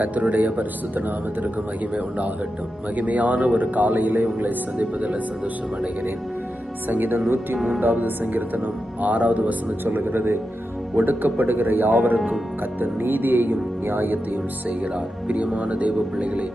கத்தருடைய பரிசுத்த நாமத்திற்கு மகிமை உண்டாகட்டும். மகிமையான ஒரு காலையிலே உங்களை சந்திப்பதில் சந்தோஷம் அடைகிறேன். சங்கீதம் நூற்றி மூன்றாவது சங்கீர்த்தனம் ஆறாவது வசனம் சொல்லுகிறது ஒடுக்கப்படுகிற யாவருக்கும் கத்த நீதியையும் நியாயத்தையும் செய்கிறார். பிரியமான தெய்வ பிள்ளைகளே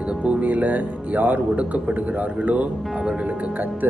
இந்த பூமியில யார் ஒடுக்கப்படுகிறார்களோ அவர்களுக்கு கத்த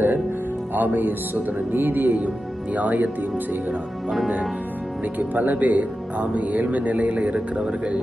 ஆமையை சுதன நீதியையும் நியாயத்தையும் செய்கிறார். பாருங்க இன்னைக்கு பல பேர் ஆமை ஏழ்மை நிலையில இருக்கிறவர்கள்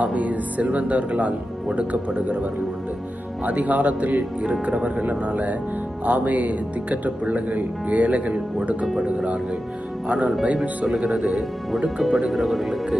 ஆமை செல்வந்தவர்களால் ஒடுக்கப்படுகிறவர்கள் உண்டு. அதிகாரத்தில் இருக்கிறவர்களால் ஆமை திக்கற்ற பிள்ளைகள் ஏழைகள் ஒடுக்கப்படுகிறார்கள். ஆனால் பைபிள் சொல்லுகிறது ஒடுக்கப்படுகிறவர்களுக்கு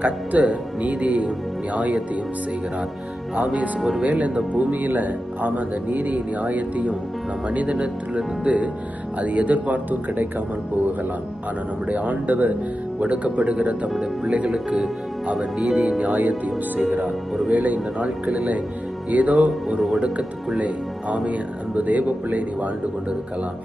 கத்த நீதியையும் நியாயத்தையும் செய்கிறார். ஆமே ஒருவேளை இந்த பூமியில் ஆமா அந்த நீதி நியாயத்தையும் நம் மனிதனத்திலிருந்து அது எதிர்பார்த்தும் கிடைக்காமல் போகலாம். ஆனால் நம்முடைய ஆண்டவர் ஒடுக்கப்படுகிற தம்முடைய பிள்ளைகளுக்கு அவர் நீதி நியாயத்தையும் செய்கிறார். ஒருவேளை இந்த நாட்களில் ஏதோ ஒரு ஒடுக்கத்துக்குள்ளே ஆமே அன்பு தேவ பிள்ளை நீ வாழ்ந்து கொண்டிருக்கலாம்.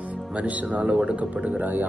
மனுஷனால ஒடுக்கப்படுகிறாயா?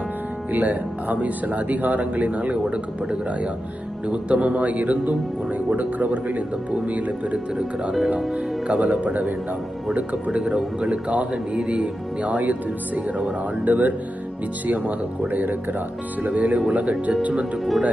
இல்லை ஆமை சில அதிகாரங்களினால ஒடுக்கப்படுகிறாயா? நீ உத்தமமாக இருந்தும் உன்னை ஒடுக்கிறவர்கள் இந்த பூமியில் பெருத்திருக்கிறார்களாம் கவலைப்பட வேண்டாம். ஒடுக்கப்படுகிற உங்களுக்காக நீதியை நியாயத்தில் செய்கிற ஒரு ஆண்டவர் நிச்சயமாக கூட இருக்கிறார். சில வேளை உலக ஜட்ஜ்மெண்ட் கூட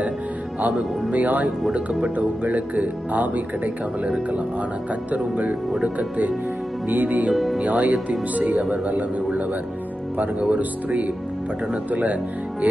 ஆமை உண்மையாய் ஒடுக்கப்பட்ட உங்களுக்கு ஆமை கிடைக்காமல் இருக்கலாம். ஆனால் கத்தர் உங்கள் ஒடுக்கத்தை நீதியும் நியாயத்தையும் செய்ய அவர் வல்லமை உள்ளவர். பாருங்க ஒரு ஸ்திரீ பட்டணத்துல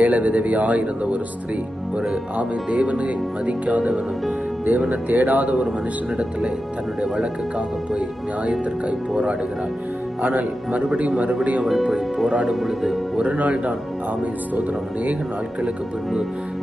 ஏழை விதவியா இருந்த ஒரு ஸ்திரீ ஒரு ஆமை தேவனை மதிக்காதவனும் தேவனை தேடாத ஒரு மனுஷனிடத்துல தன்னுடைய வழக்குக்காக போய் நியாயத்திற்காய் போராடுகிறாள். ஆனால் மறுபடியும் மறுபடியும் அவள் போய் போராடும் பொழுது ஒரு நாள் தான் ஆமை ஸ்தோத்திரம். அநேக நாட்களுக்கு பின்பு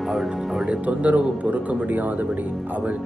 அவள் அவளுடைய தொந்தரவு பொறுக்க முடியாதபடி அவள்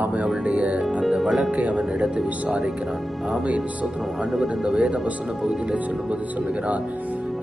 ஆமை அவளுடைய அந்த வழக்கை அவன் எடுத்து விசாரிக்கிறான். ஆமையின் ஸ்தோத்திரம். ஆண்டவர் இந்த வேத வசன பகுதியில் சொல்லும்போது சொல்லுகிறார்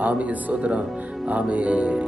ஆமை சோதரம் ஆமை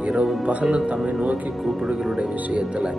இரவும் பகலும் தம்மை நோக்கி கூப்பிடுகளுடைய விஷயத்துல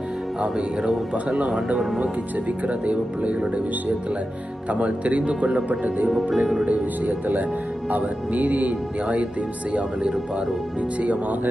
ஆமை இரவும் பகலும் ஆண்டவர் நோக்கி செபிக்கிற தெய்வ பிள்ளைகளுடைய விஷயத்துல தம்மால் தெரிந்து கொள்ளப்பட்ட தெய்வ பிள்ளைகளுடைய விஷயத்துல அவர் நீதியையும் நியாயத்தையும் செய்யாமல் இருப்பாரோ? நிச்சயமாக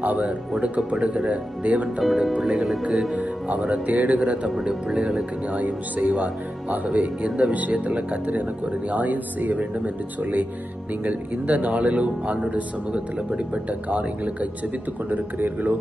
அவர் ஒடுக்கப்படுகிற தேவன் தம்முடைய பிள்ளைகளுக்கு அவரை தேடுகிற தம்முடைய பிள்ளைகளுக்கு நியாயம் செய்வார். ஆகவே எந்த விஷயத்துல கத்தர் எனக்கு ஒரு நியாயம் செய்ய வேண்டும் என்று சொல்லி நீங்கள் இந்த நாளிலும் ஆண்டுடைய சமூகத்தில் படிப்பட்ட காரியங்களுக்கு செபித்து கொண்டிருக்கிறீர்களோ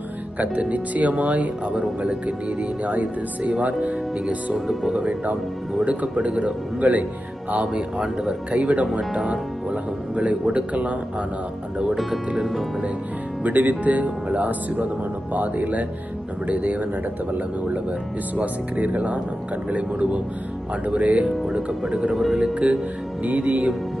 கத்த நிச்சயமாய் அவர் உங்களுக்கு நீதி நியாயத்தை செய்வார். நீங்கள் சோர்ந்து போக வேண்டாம். ஒடுக்கப்படுகிற உங்களை ஆமை ஆண்டவர் கைவிட மாட்டார். உலகம் உங்களை ஒடுக்கலாம். ஆனால் அந்த ஒடுக்கத்திலிருந்து உங்களை விடுவித்து உங்களை ஆசீர்வாதமான பாதையில் நம்முடைய தேவன் நடத்த வல்லமை உள்ளவர். விசுவாசிக்கிறீர்களா? நம் கண்களை மூடுவோம். ஆண்டவரே ஒடுக்கப்படுகிறவர்களுக்கு நீதியும்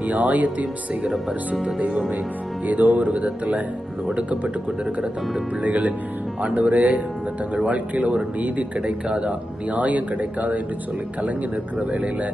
நியாயத்தையும் செய்கிற பரிசுத்த தெய்வமே. ஏதோ ஒரு விதத்துல ஒடுக்கப்பட்டு கொண்டிருக்கிற தம்முடைய பிள்ளைகளை ஆண்டவரே இந்த தங்கள் வாழ்க்கையில ஒரு நீதி கிடைக்காதா? நியாயம் கிடைக்காதா என்று சொல்லி கலங்கி நிற்கிற வேலையில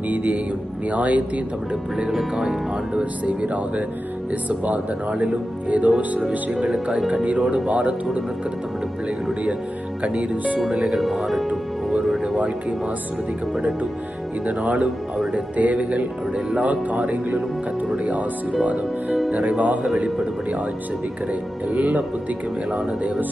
நீதியையும் நியாயத்தையும் தம்முடைய பிள்ளைகளுக்காய் ஆண்டவர் செய்வீராக. இயேசுப்பா அந்த நாளிலும் ஏதோ சில விஷயங்களுக்காய் கண்ணீரோடு பாரத்தோடு நிற்கிற தம்முடைய பிள்ளைகளுடைய கண்ணீரின் சூழ்நிலைகள் மாறட்டும். ஒவ்வொருவருடைய வாழ்க்கையும் ஆசிர்வதிக்கப்படட்டும். இந்த நாளும் அவருடைய தேவைகள் அவருடைய எல்லா காரியங்களிலும் கத்தருடைய ஆசீர்வாதம் நிறைவாக வெளிப்படும்படி ஆட்சேபிக்கிறேன் எல்லா புத்திக்கும் மேலான தேவ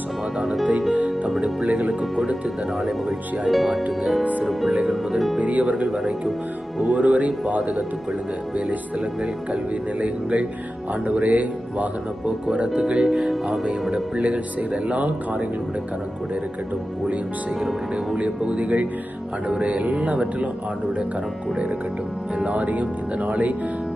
சமாதானத்தை தம்முடைய பிள்ளைகளுக்கு கொடுத்து இந்த நாளை மகிழ்ச்சியாய் மாற்றுங்க. சிறு பிள்ளைகள் முதல் பெரியவர்கள் வரைக்கும் ஒவ்வொருவரையும் பாதுகாத்துக் கொள்ளுங்க. வேலை ஸ்தலங்கள் கல்வி நிலையங்கள் ஆண்டவரே வாகன போக்குவரத்துகள் ஆமை நம்முடைய பிள்ளைகள் செய்கிற எல்லா காரியங்களும் உடைய கரம் கூட இருக்கட்டும். ஊழியம் செய்கிறவர்களுடைய ஊழிய பகுதிகள் ஆண்டவரே எல்லாவற்றிலும் ஆண்டவருடைய கரம் கூட இருக்கட்டும். எல்லாரையும் இந்த நாளை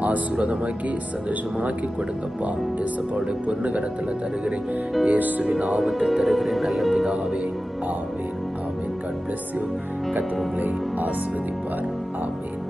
ஆசீர்வாதமாக்கி சந்தோஷமாக்கி கொடுங்கப்பா. இயேசப்பாவுடைய பொண்ணு கரத்தில் தருகிறேன். இயேசுவின் நாமத்தில் தருகிறேன். நல்ல பிதாவே. ஆமேன். ஆமேன். காட் பிளஸ் யூ கத்திரங்களை ஆஸ்வதிப்பார் ஆமேன்.